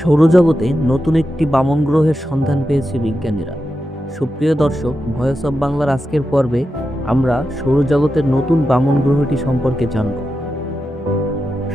সৌরজগতে নতুন একটি বামন গ্রহের সন্ধান পেয়েছে বিজ্ঞানীরা। সুপ্রিয় দর্শক, ভয়েস অব বাংলার আজকের পর্বে আমরা সৌরজগতের নতুন বামন গ্রহটি সম্পর্কে জানব।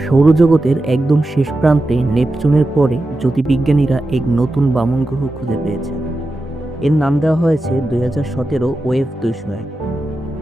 সৌরজগতের একদম শেষ প্রান্তে নেপচুনের পরে জ্যোতির্বিজ্ঞানীরা এক নতুন বামন গ্রহ খুঁজে পেয়েছেন। এর নাম দেওয়া হয়েছে দুই হাজার সতেরো ওয়েফ দুইশো এক।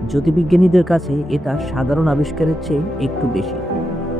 জ্যোতির্বিজ্ঞানীদের কাছে এটা সাধারণ আবিষ্কারের চেয়ে একটু বেশি।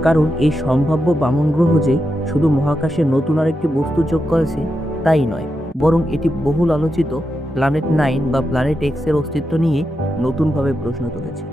কারণ এই সম্ভাব্য বামন গ্রহ যে শুধু মহাকাশে নতুন আরেকটি বস্তু যোগ করেছে, তাই নয়, বরং এটি বহুল আলোচিত প্ল্যানেট নাইন বা প্ল্যানেট এক্সের অস্তিত্ব নিয়ে নতুনভাবে প্রশ্ন তুলেছে।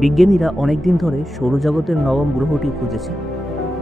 বিজ্ঞানীরা অনেকদিন ধরে সৌরজগতের নবম গ্রহটি খুঁজেছে।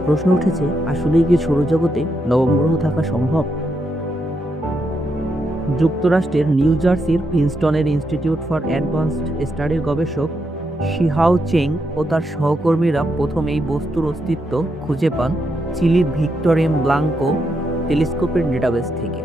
প্রশ্ন উঠেছে, আসলেই কি সৌরজগতে নবম গ্রহ থাকা সম্ভব? যুক্তরাষ্ট্রের নিউ জার্সির প্রিন্সটনের ইনস্টিটিউট ফর অ্যাডভান্সড স্টাডির গবেষক শিহাও চেং ও তার সহকর্মীরা প্রথম এই বস্তুর অস্তিত্ব খুঁজে পান চিলির ভিক্টর এম ব্লাঙ্কো টেলিস্কোপের ডেটাবেস থেকে।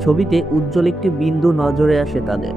ছবিতে উজ্জ্বল একটি বিন্দু নজরে আসে তাদের।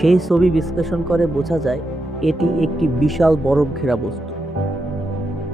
সেই ছবি বিশ্লেষণ করে বোঝা যায় এটি একটি বিশাল বরফ ঘেরা বস্তু।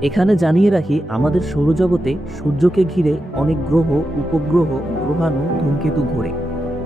এখানে জানিয়ে রাখি, আমাদের সৌরজগতে সূর্যকে ঘিরে অনেক গ্রহ, উপগ্রহ, গ্রহাণু ধূমকেতু ঘোরে।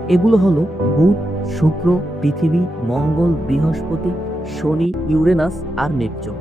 এগুলো হলো বুধ, শুক্র, পৃথিবী, মঙ্গল, বৃহস্পতি শনি, ইউরেনাস আর নেপচুন।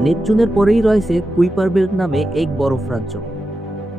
নেপচুনের পরেই রয়েছে কুইপার বেল্ট নামে এক বরফ রাজ্য।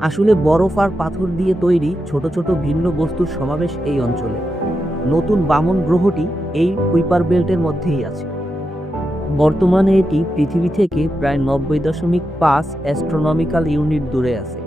আসলে বরফ আর পাথর দিয়ে তৈরি ছোট ছোট ভিন্ন বস্তুর সমাবেশ এই অঞ্চলে। নতুন বামন গ্রহটি এই কুইপার বেল্টের মধ্যেই আছে। বর্তমানে এটি পৃথিবী থেকে প্রায় নব্বই দশমিক পাঁচ অ্যাস্ট্রোনমিক্যাল ইউনিট দূরে আছে।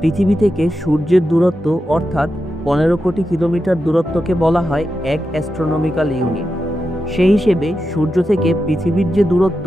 পৃথিবী থেকে সূর্যের দূরত্ব, অর্থাৎ পনেরো কোটি কিলোমিটার দূরত্বকে বলা হয় এক অ্যাস্ট্রোনমিক্যাল ইউনিট। সেই হিসেবে সূর্য থেকে পৃথিবীর যে দূরত্ব,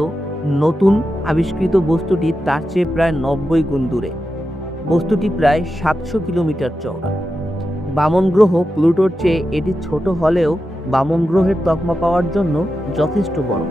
নতুন আবিষ্কৃত বস্তুটি তার চেয়ে প্রায় নব্বই গুণ দূরে। বস্তুটি প্রায় সাতশো কিলোমিটার চওড়া। বামন গ্রহ প্লুটোর চেয়ে এটি ছোট হলেও বামন গ্রহের তকমা পাওয়ার জন্য যথেষ্ট বড়।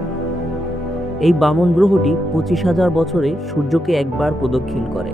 এই বামন গ্রহটি পঁচিশ হাজার বছরে সূর্যকে একবার প্রদক্ষিণ করে,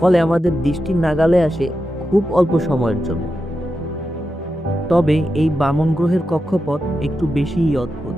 ফলে আমাদের দৃষ্টির নাগালে আসে খুব অল্প সময়ের জন্য। তবে এই বামন গ্রহের কক্ষপথ একটু বেশিই অদ্ভুত।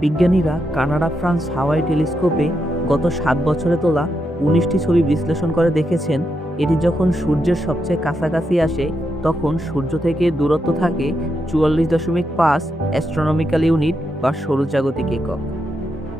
বিজ্ঞানীরা কানাডা, ফ্রান্স, হাওয়াই টেলিস্কোপে গত সাত বছরে তোলা উনিশটি ছবি বিশ্লেষণ করে দেখেছেন, এটি যখন সূর্যের সবচেয়ে কাছাকাছি আসে, তখন সূর্য থেকে দূরত্ব থাকে চুয়াল্লিশ দশমিক পাঁচ অ্যাস্ট্রোনমিক্যাল ইউনিট বা সৌরজাগতিক একক।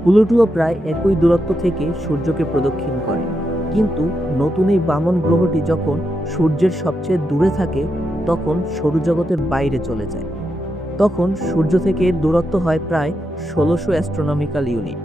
প্লুটোও প্রায় একই দূরত্ব থেকে সূর্যকে প্রদক্ষিণ করে। কিন্তু নতুন এই বামন গ্রহটি যখন সূর্যের সবচেয়ে দূরে থাকে তখন সৌরজগতের বাইরে চলে যায়। তখন সূর্য থেকে দূরত্ব হয় প্রায় ষোলোশো অ্যাস্ট্রোনমিক্যাল ইউনিট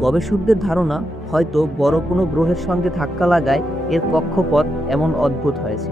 গবেষকদের ধারণা, হয়তো বড় কোনো গ্রহের সঙ্গে ধাক্কা লাগায় এর কক্ষপথ এমন অদ্ভুত হয়েছে।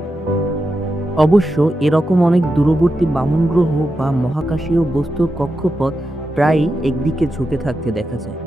অবশ্য এরকম অনেক দূরবর্তী বামন গ্রহ বা মহাকাশীয় বস্তুর কক্ষপথ প্রায়ই একদিকে ঝুঁকে থাকতে দেখা যায়।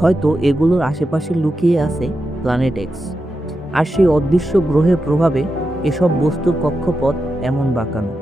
হয়তো এগুলোর আশেপাশে লুকিয়ে আছে প্ল্যানেট এক্স আর সেই অদৃশ্য গ্রহের প্রভাবে এসব বস্তুর কক্ষপথ এমন বাঁকানো।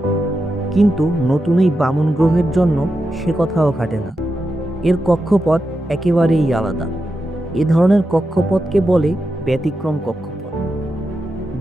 কিন্তু নতুন এই বামন গ্রহের জন্য সে কথাও খাটে না। এর কক্ষপথ একেবারেই আলাদা। এ ধরনের কক্ষপথকে বলে ব্যতিক্রম কক্ষপথ।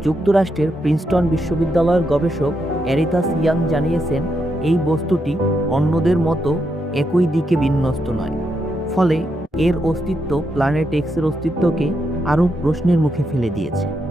যুক্তরাষ্ট্রের প্রিন্সটন বিশ্ববিদ্যালয়ের গবেষক অ্যারিতাস ইয়াং জানিয়েছেন, এই বস্তুটি অন্যদের মতো একই দিকে বিন্যস্ত নয়। ফলে এর অস্তিত্ব প্ল্যানেট এক্সের অস্তিত্বকে আরও প্রশ্নের মুখে ফেলে দিয়েছে।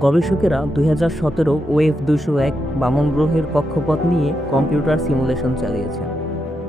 গবেষকেরা দুই হাজার সতেরো ওএফ দুশো এক বামন গ্রহের কক্ষপথ নিয়ে কম্পিউটার সিমুলেশন চালিয়েছেন।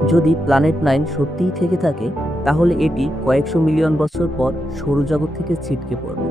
যদি প্ল্যানেট নাইন সত্যিই থেকে থাকে, তাহলে এটি কয়েকশো মিলিয়ন বছর পর সৌরজগৎ থেকে ছিটকে পড়বে।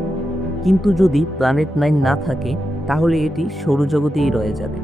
কিন্তু যদি প্ল্যানেট নাইন না থাকে, তাহলে এটি সৌরজগতেই রয়ে যাবে।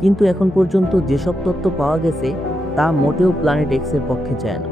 কিন্তু এখন পর্যন্ত যেসব তথ্য পাওয়া গেছে, তা মোটেও প্ল্যানেট এক্সের পক্ষে যায় না।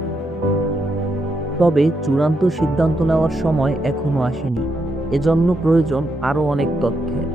তবে চূড়ান্ত সিদ্ধান্ত নেওয়ার সময় এখনও আসেনি। এজন্য প্রয়োজন আরও অনেক তথ্যের।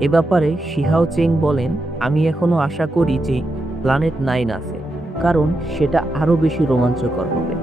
এ ব্যাপারে শিহাও চেং বলেন, আমি এখনও আশা করি যে প্ল্যানেট নাইন আছে, কারণ সেটা আরও বেশি রোমাঞ্চকর হবে।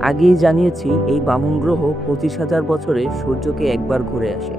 আগেই জানিয়েছি, এই বামন গ্রহ পঁচিশ হাজার বছরে সূর্যকে একবার ঘুরে আসে।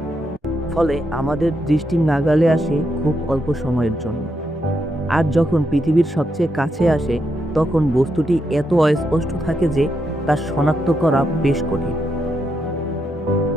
ফলে আমাদের দৃষ্টির নাগালে আসে খুব অল্প সময়ের জন্য। আর যখন পৃথিবীর সবচেয়ে কাছে আসে, তখন বস্তুটি এত অস্পষ্ট থাকে যে তা শনাক্ত করা বেশ কঠিন।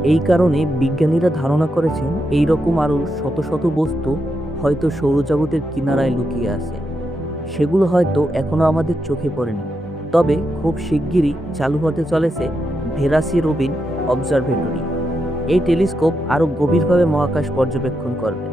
এই কারণে বিজ্ঞানীরা ধারণা করেছেন এই রকম আরও শত শত বস্তু হয়তো সৌরজগতের কিনারায় লুকিয়ে আছে। সেগুলো হয়তো এখনও আমাদের চোখে পড়েনি। তবে খুব শিগগিরই চালু হতে চলেছে ভেরাসি রবিন অবজারভেটরি। এই টেলিস্কোপ আরও গভীরভাবে মহাকাশ পর্যবেক্ষণ করবে।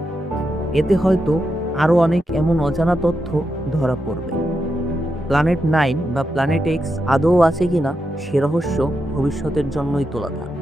এতে হয়তো আরও অনেক এমন অজানা তথ্য ধরা পড়বে। প্ল্যানেট নাইন বা প্ল্যানেট এক্স আদৌ আছে কিনা সে রহস্য ভবিষ্যতের জন্যই তোলা থাক